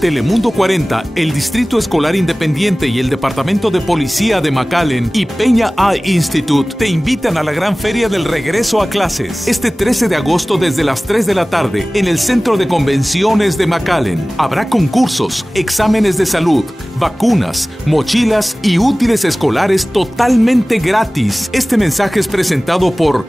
Telemundo 40, el Distrito Escolar Independiente y el Departamento de Policía de McAllen y Peña Eye Institute te invitan a la gran feria del regreso a clases este 13 de agosto desde las 3 de la tarde en el Centro de Convenciones de McAllen. Habrá concursos, exámenes de salud, vacunas, mochilas y útiles escolares totalmente gratis. Este mensaje es presentado por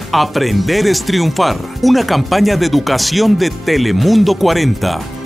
Aprender es Triunfar, una campaña de educación de Telemundo 40.